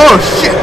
Oh shit!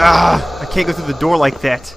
Ah, I can't go through the door like that.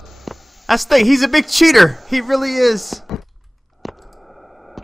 That's the thing, he's a big cheater. He really is.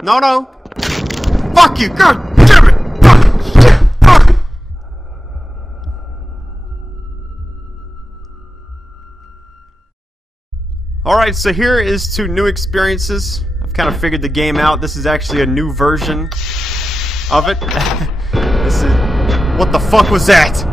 No, no. Fuck you, god damn it! Fuck, shit, fuck. Alright, so here is to new experiences. I've kind of figured the game out. This is actually a new version of it. this is... What the fuck was that?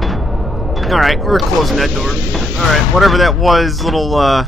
Alright, we're closing that door. Alright, whatever that was, little, uh...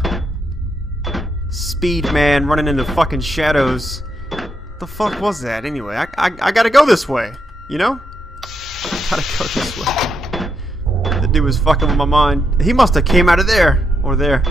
Speed man running into fucking shadows. the fuck was that, anyway? I, I, I gotta go this way, you know? I gotta go this way. The dude was fucking with my mind. He must have came out of there. Or there.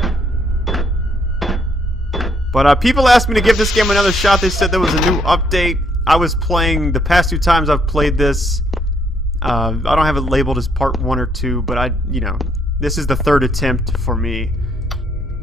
But uh, people asked me to give this game another shot. They said there was a new update. I was playing the past two times I've played this. Uh, I don't have it labeled as part one or two, but I, you know, this is the third attempt for me.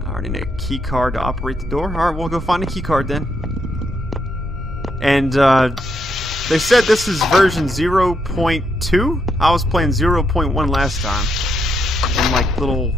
I already need a key card to operate the door. All right, we'll go find a key card then. And uh, they said this is version 0.2. I was playing 0.1 last time, in like little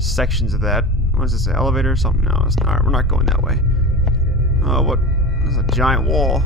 sections of that. What is this, elevator or something? No, it's not. We're not going that way. Uh, what? There's a giant wall.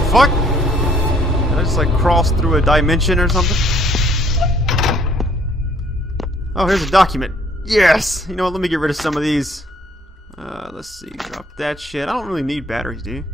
The fuck? Did I just like cross through a dimension or something? Oh, here's a document. Yes! You know what, let me get rid of some of these. Uh, let's see, drop that shit. I don't really need batteries, do you?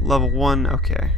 Level 1, okay.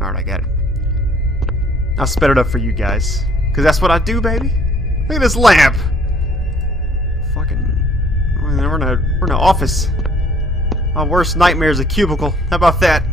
Alright, I got it. I'll sped it up for you guys. Because that's what I do, baby. Look at this lamp! Fucking... We're in a, we're in an office. My worst nightmare is a cubicle. How about that?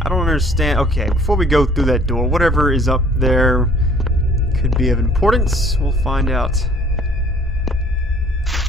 I don't understand. Okay, before we go through that door, whatever is up there could be of importance. We'll find out.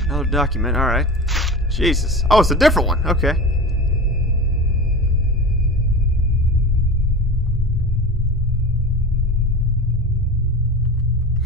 Another document. Alright. Jesus. Oh, it's a different one. Okay.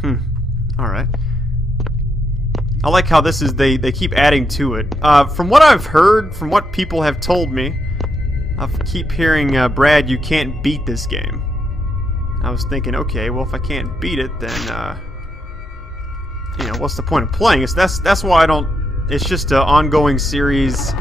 Hmm. Alright. I like how this is, they, they keep adding to it. Uh, from what I've heard, from what people have told me, I keep hearing, uh, Brad, you can't beat this game. I was thinking, okay, well, if I can't beat it, then, uh, you know, what's the point of playing? It's, that's, that's why I don't, it's just an ongoing series.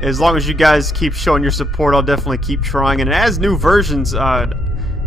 As long as you guys keep showing your support, I'll definitely keep trying. And as new versions, uh,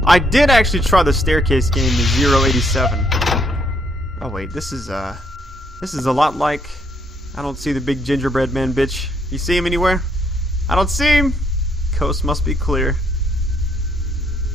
I did actually try the staircase game, the 087. Oh wait, this is uh, this is a lot like. I don't see the big gingerbread man, bitch. You see him anywhere? I don't see him. Coast must be clear.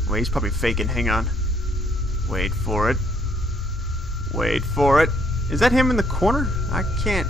Wait, he's probably faking. Hang on. Wait for it. Wait for it. Is that him in the corner? I can't.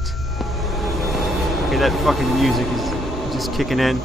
Okay, that fucking music is just kicking in.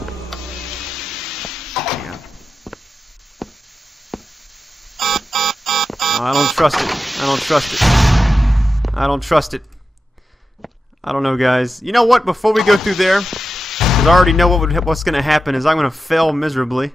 I don't trust it. I don't trust it. I don't trust it. I don't know, guys. You know what? Before we go through there, because I already know what would, what's going to happen is I'm going to fail miserably.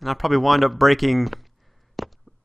And I'll probably wind up breaking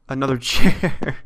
another chair.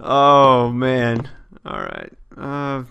oh, man. Alright. Uh,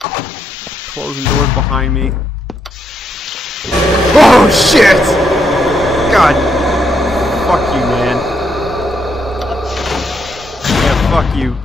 closing doors behind me. Oh, shit! God. Fuck you, man. Yeah, fuck you.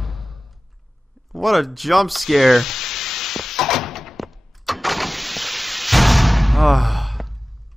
What a jump scare. Oh,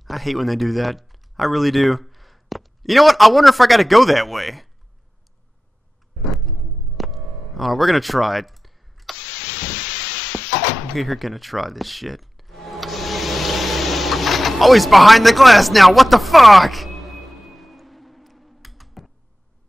I hate when they do that. I really do. You know what? I wonder if I gotta go that way. Alright, we're gonna try it. We're gonna try this shit. Oh, he's behind the glass now! What the fuck?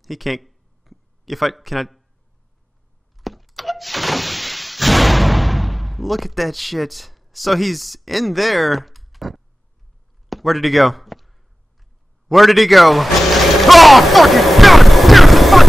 He can't... If I... Can I... Look at that shit. So he's in there. Where did he go? Where did he go? Oh, fucking god! Fuck!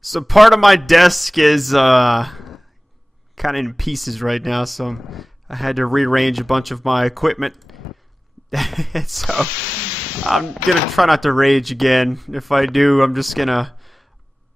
So part of my desk is uh kind of in pieces right now, so I had to rearrange a bunch of my equipment. so I'm gonna try not to rage again. If I do, I'm just gonna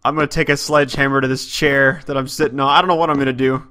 I'm gonna take a sledgehammer to this chair that I'm sitting on. I don't know what I'm gonna do.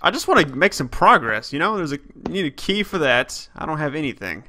I just want to make some progress, you know? There's a need a key for that. I don't have anything.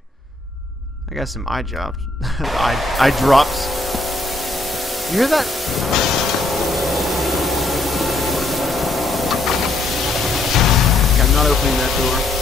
I got some eye drops. eye, eye drops. You hear that? I'm not opening that door.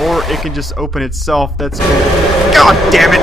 Or it can just open itself. That's cool. God damn it!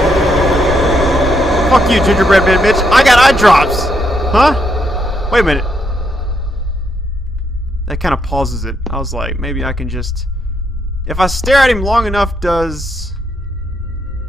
Fuck you, gingerbread man bitch. I got eye drops. Huh? Wait a minute. That kind of pauses it. I was like, maybe I can just... If I stare at him long enough, does...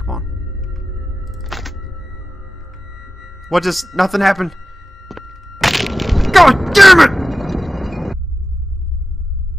Come on. What just... Nothing happened? God damn it!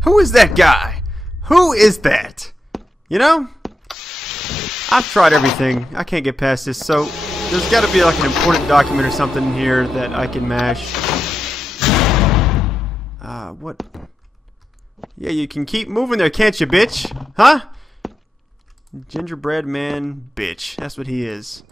Who is that guy? Who is that? You know? I've tried everything. I can't get past this, so there's got to be like an important document or something here that I can mash. Uh, what? Yeah, you can keep moving there, can't you, bitch? Huh? Gingerbread man, bitch. That's what he is.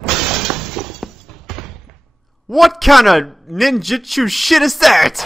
What kind of ninjutsu shit is that?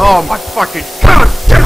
Oh my fucking god!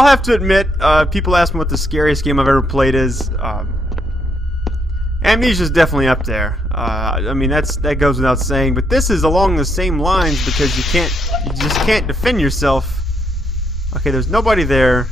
I'll have to admit, uh, people ask me what the scariest game I've ever played is. Um, Amnesia's definitely up there. Uh, I mean, that's that goes without saying. But this is along the same lines because you can't, you just can't defend yourself. Okay, there's nobody there,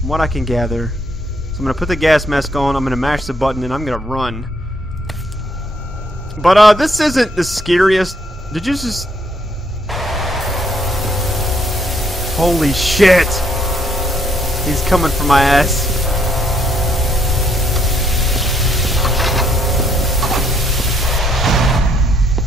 from what I can gather. So I'm gonna put the gas mask on. I'm gonna mash the button and I'm gonna run. But uh, this isn't the scariest. Did you just? Holy shit! He's coming for my ass.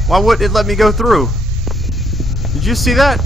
Why wouldn't it let me go through? Did you see that?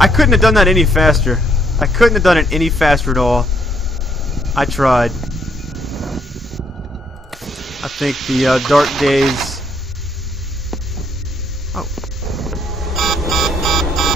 I couldn't have done that any faster. I couldn't have done it any faster at all. I tried. I think the uh, dark days... Oh.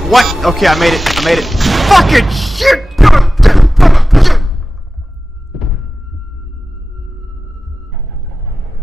What? Okay, I made it. I made it. Fucking shit!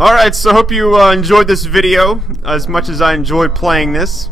Alright, so hope you uh, enjoyed this video as much as I enjoyed playing this.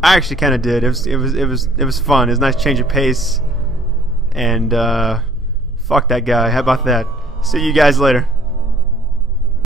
I actually kind of did. It was it was it was it was fun. It was a nice change of pace. And uh fuck that guy. How about that? See you guys later.